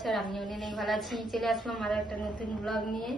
আছো আর আমিও অনেক ভালো আছি। চলে আসলাম আরও একটা নতুন ব্লগ নিয়ে।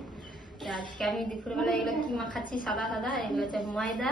আজকে আমি দুপুরবেলা এগুলো কি মাখাচ্ছি সাদা সাদা, এগুলো হচ্ছে ময়দা।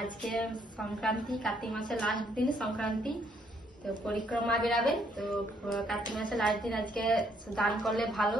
আজকে সংক্রান্তি, কার্তিক মাসের লাস্ট দিন সংক্রান্তি। তো পরিক্রমা বেরাবে তো কার্তিক মাসের লাস্ট দিন আজকে দান করলে ভালো।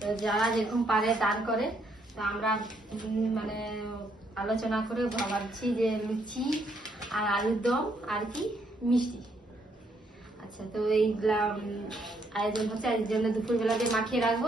তো যারা যেরকম পারে দান করে। তো আমরা মানে আলোচনা করে ভাবছি যে লুচি আর আলুর দম আর কি মিষ্টি। আচ্ছা তো এইগুলা আয়োজন হচ্ছে এর জন্য দুপুরবেলা দিয়ে মাখিয়ে রাখব।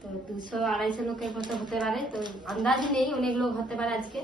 তো দুশো আড়াইশো লোকের মতো হতে পারে। তো আন্দাজই নেই, অনেক লোক হতে পারে আজকে।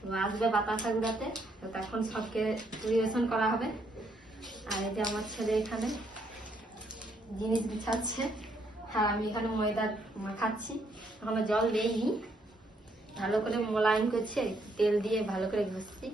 তো আসবে বাতাসা গুড়াতে তো তখন সবকে পরিবেশন করা হবে। আর এই যে আমার ছেলে এখানে জিনিস বিছাচ্ছে। আর আমি এখানে ময়দা মাখাচ্ছি। এখনও জল দেইনি। ভালো করে মোলায়েম করছে তেল দিয়ে ভালো করে ঘষছি।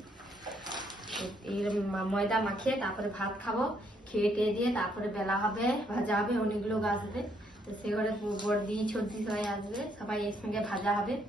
ময়দা মাখিয়ে তারপরে ভাত খাব। খেয়ে টেয়ে দিয়ে তারপরে বেলা হবে, ভাজা হবে অনেক লোক আসবে তো সে ঘরে ব- বড়দি ছর্দি সবাই আসবে, সবাই একসঙ্গে ভাজা হবে।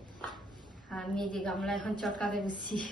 আর আমি যে গামলা এখন চটকাতে বসছি।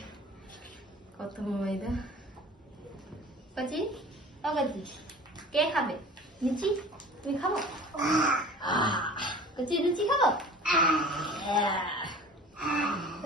কত ময়দা। কচি, ও কচি, কে খাবে? লুচি, তুমি খাব? কচি, লুচি খাব?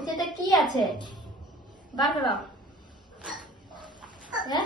এটা কি আছে? বার করো। হ্যাঁ?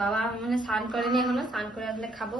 বাবা মানে স্নান করেনি এখনও, স্নান করে আসলে খাব।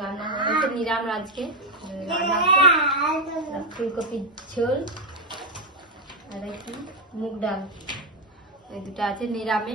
রান্না নিরাম আজকে। ফুলকপির ঝোল, আর একটু মুগ ডাল। এই দুটো আছে নিরামে।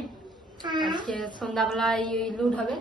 আজকে সন্ধ্যাবেলা এই ওই লুড হবে।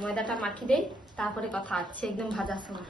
ময়দাটা মাখিয়ে দেই, তারপরে কথা আছে একদম ভাজার সময়।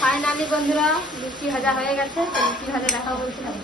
ফাইনালি বন্ধুরা, লুচি ভাজা হয়ে গেছে লুচি ভাজা দেখা বলছিলাম।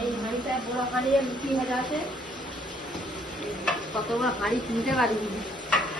এই হাঁড়িটা বড় হাঁড়ি লুচি ভাজা আছে। কত বড় হাঁড়ি কিনতে পারি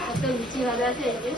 কত লুচি ভাজা আছে, এই যে।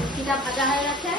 লুচিটা ভাজা হয়ে গেছে।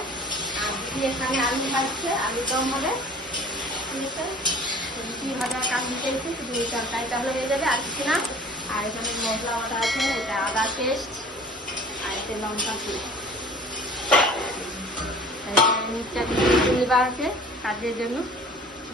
আর দিদি এখানে আলু ভাজছে, আলু দম হবে। ঠিক আছে? লুচি ভাজা কাজ নিতে এসে শুধু এই তরকারিটা হয়ে যাবে, আর কিছু না। আর এখানে মশলা বাটা আছে, এটা আদা পেস্ট, আর এতে লঙ্কা পেস্ট মিক্সচার লিভার আছে কাজের জন্য।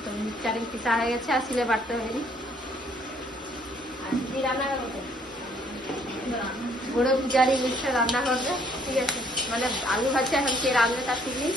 তো মিক্সচারিং পিসা হয়ে গেছে, আর সিলে বাটতে হয়নি। আর কি রান্না করবে? বড় পূজারি মিক্সচার রান্না করবে ঠিক আছে? মানে আলু ভাজছে এখন কে রান্না তার ঠিক নেই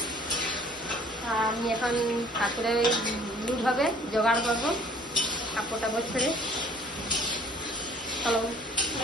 আমি এখন ঠাকুরে লুট হবে জোগাড় করব কাপড় টাপড় ছেড়ে চলো।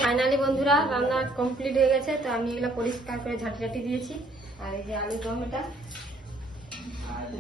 ফাইনালি বন্ধুরা রান্না কমপ্লিট হয়ে গেছে তো আমি এগুলো পরিষ্কার করে ঝাঁটি ঝাঁটি দিয়েছি। আর এই যে আলু দম এটা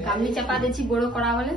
গামলি চাপা দিয়েছি বড় করা বলে।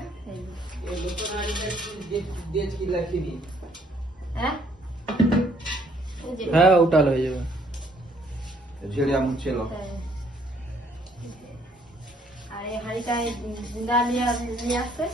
হ্যাঁ। হ্যাঁ উঠাল হয়ে যাবে ঝেড়িয়া মুছেলো হ্যাঁ। আর এই হাঁড়িটায় গুঁড়া নিয়ে নিয়ে আসছে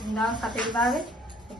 গুঁড়া সাথে দিতে হবে।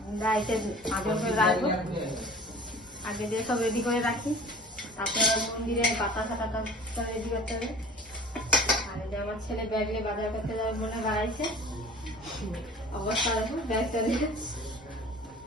গুঁড়া এসে আগে করে রাখব। আগে দিয়ে সব রেডি করে রাখি। তারপরে মন্দিরে রেডি করতে হবে। আর যে আমার ছেলে ব্যাগ নিয়ে বাজার করতে যাবে বলে বাড়াইছে। অবস্থা দেখো ব্যাগটা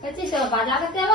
তো বাজার করতে যাব?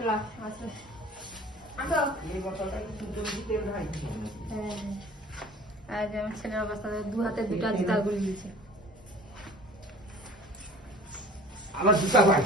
চলো আসো আসো হ্যাঁ। আর যে ছেলের অবস্থা দু হাতে দুটা জুতা গুলি দিয়েছে। আমার জুতা বাইর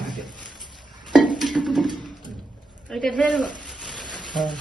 ওইটা ঢেলে হ্যাঁ।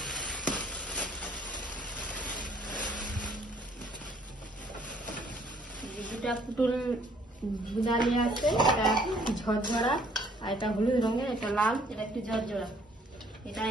দুটা নিয়ে ঝরঝরা। আর এটা হলুদ রঙের এটা লাল এটা একটু ঝরঝরা এটা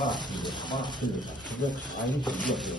এই হাঁড়ি রাখছি আর এটা এই হাঁড়ি ঢালবো চাপা হয়েছে এটা হলো।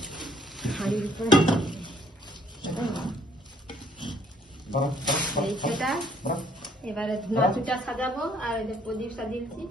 হাঁড়ির উপরে এই সেটা এবারে ধুনা চুটা সাজাবো আর এই যে প্রদীপ সাজিয়েছি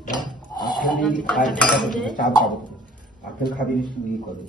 আপেল খাবি ই করে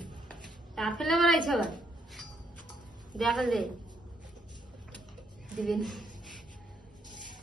আপেলে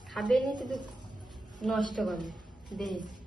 খাবে নি শুধু নষ্ট করবে। দে দে।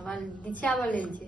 আবার দিচ্ছে আবার লেগেছে।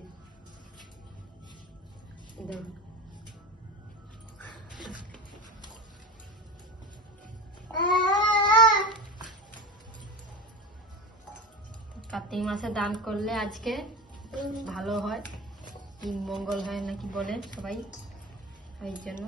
কার্তিক মাসে দান করলে আজকে ভালো হয় কি মঙ্গল হয় নাকি বলে সবাই ওই জন্য।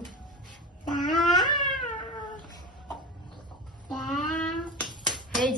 এই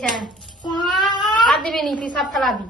দিবি নি তুই সব ফেলাবি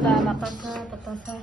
বাতাসা বাতাসা বাতাসা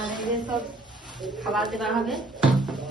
আর এই সব খাবার দেওয়া হবে,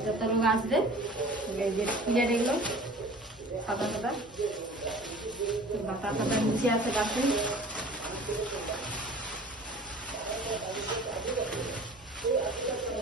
যত লোক আসবে প্লেট এগুলো সাদা সাদা। বাতা সাদা নিচে আছে বাসন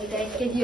এটা এক কেজি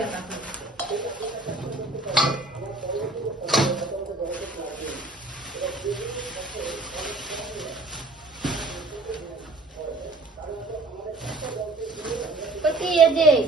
এই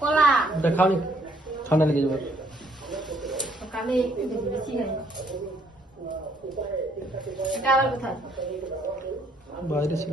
কলা। ওটা খাওনি ঠান্ডা লেগে যাবে। সকালে বেশি বেশি খাই এটা আবার কোথায়? বাইরে ছিল।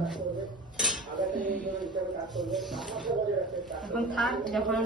এখন থাক, যখন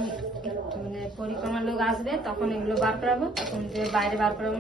মানে পরিক্রমার লোক আসবে, তখন এগুলো বার করাবো। তখন যে বাইরে বার করাবো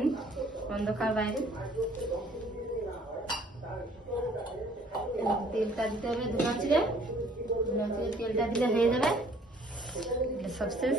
অন্ধকার বাইরে। তেলটা দিতে হবে দু মাছিরে দু মাছিরে তেলটা দিলে হয়ে যাবে। এটা সব শেষ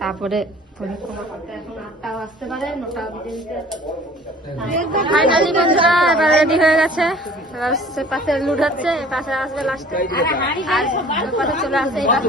তারপরে পরিক্রমা করতে এখন আটটাও আসতে পারে। নটাও ফাইনালি বন্ধুরা এবার রেডি হয়ে গেছে। এবার সে পাশে লুট হচ্ছে এ পাশে আসবে লাস্টে আর পাশে চলে আসে এই পাশে।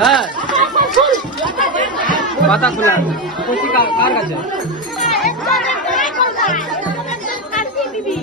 হ্যাঁ। পাতা খোলা কোটি কার কাছে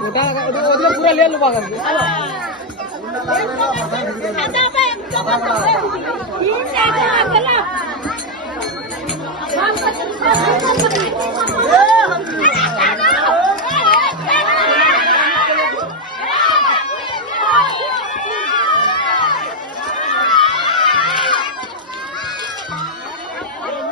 ওটা ওটা পুরো লিয়ে নেব আগে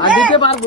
আর দিতে পারব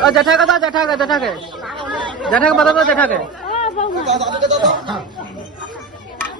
ও জেঠাকে দাও জেঠাকে জেঠাকে জেঠাকে বাতা দাও জেঠাকে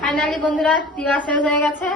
ফাইনালি বন্ধুরা তিওয়া শেষ হয়ে গেছে।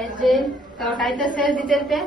এই যে তরকারিতে শেষ দিতে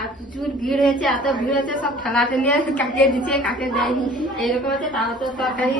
আর প্রচুর ভিড় হয়েছে এত ভিড় হয়েছে সব ঠেলা ঠেলিয়ে কাকে দিচ্ছে কাকে দেয়নি এইরকম আছে তাও তো তরকারি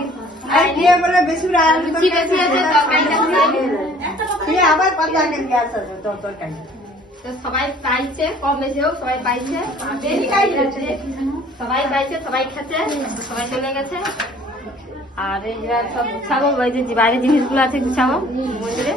সবাই পাইছে কম বেশি হোক সবাই পাইছে। সবাই পাইছে সবাই খেতে সবাই চলে গেছে। আর এই সব গুছাবো ওই যে বাইরে জিনিসগুলো আছে গুছাবো মন্দিরে।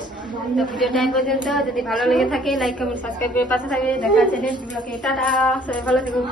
তো ভিডিওটা এই পর্যন্ত। যদি ভালো লেগে থাকে লাইক কমেন্ট সাবস্ক্রাইব করে পাশে থাকবে। দেখা যাচ্ছে নেক্সট ব্লগে টাটা! সবাই ভালো থাকুন।